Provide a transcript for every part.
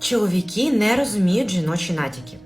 чоловіки не розуміють жіночі натяки.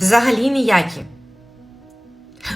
Взагалі ніякі.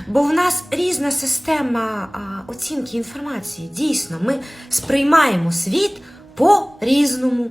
Бо в нас різна система а, оцінки інформації. Дійсно, ми сприймаємо світ по-різному.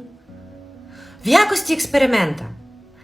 В якості експеримента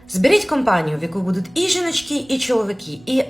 зберіть компанію, в яку будуть і жіночки, і чоловіки, і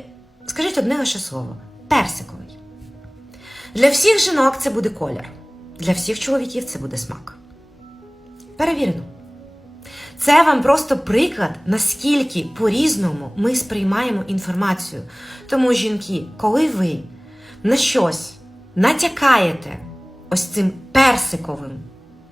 скажіть одне лише слово персиковий. Для всіх жінок це буде колір, для всіх чоловіків це буде смак. Перевірено. Це вам просто приклад, наскільки по-різному ми сприймаємо інформацію. Тому, жінки, коли ви на щось натякаєте ось цим персиковим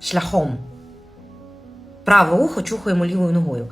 шляхом, праве ухо чухаємо лівою ногою,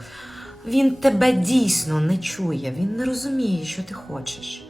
він тебе дійсно не чує, він не розуміє, що ти хочеш.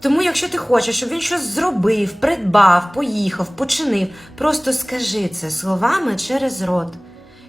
Тому, якщо ти хочеш, щоб він щось зробив, придбав, поїхав, починив, просто скажи це словами через рот.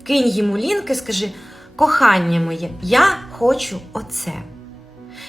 Кинь йому лінки, скажи, кохання моє, я хочу оце.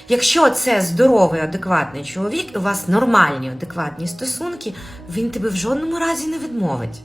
Якщо це здоровий, адекватний чоловік, і у вас нормальні, адекватні стосунки, він тебе в жодному разі не відмовить.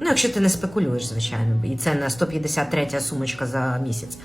Ну, якщо ти не спекулюєш, звичайно, і це на 153 сумочка за місяць.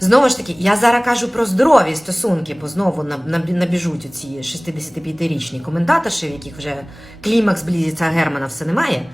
Знову ж таки, я зараз кажу про здорові стосунки, бо знову наб- наб- набіжуть оці 65-річні коментаторші, в яких вже клімакс близиться, Германа все немає.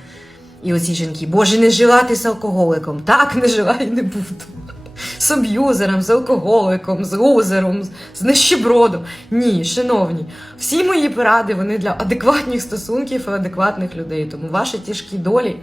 І оці жінки, боже, не жила ти з алкоголиком. Так, не жила і не буду. З аб'юзером, з алкоголиком, з лузером, з- з нищебродом. Ні, шановні, всі мої поради вони для адекватних стосунків і адекватних людей. Тому ваші тяжкі долі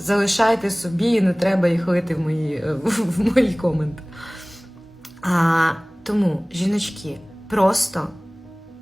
залишайте собі, і не треба їх лити в мої, е, в мої коменти. А, тому, жіночки, просто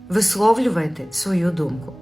висловлювайте свою думку.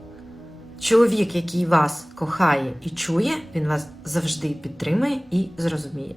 Чоловік, який вас кохає і чує, він вас завжди підтримує і зрозуміє.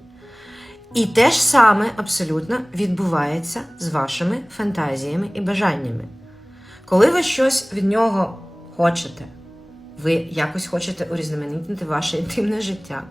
І те ж саме абсолютно відбувається з вашими фантазіями і бажаннями. Коли ви щось від нього хочете, ви якось хочете урізноманітнити ваше інтимне життя.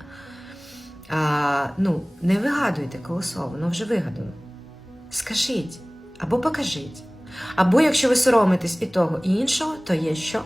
А, ну, не вигадуйте колесо, воно вже вигадано. Скажіть або покажіть. Або якщо ви соромитесь і того, і іншого, то є що?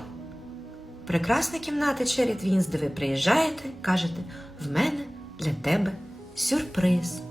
Прекрасна кімната Cherry Twins, де ви приїжджаєте, кажете, в мене для тебе сюрприз.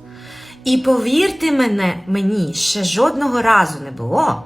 І повірте мене, мені ще жодного разу не було,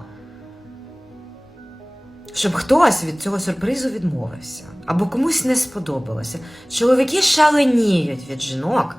щоб хтось від цього сюрпризу відмовився або комусь не сподобалося. Чоловіки шаленіють від жінок,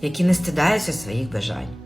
які не стидаються своїх бажань.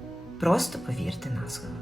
Просто повірте на слово.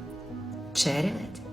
Lady.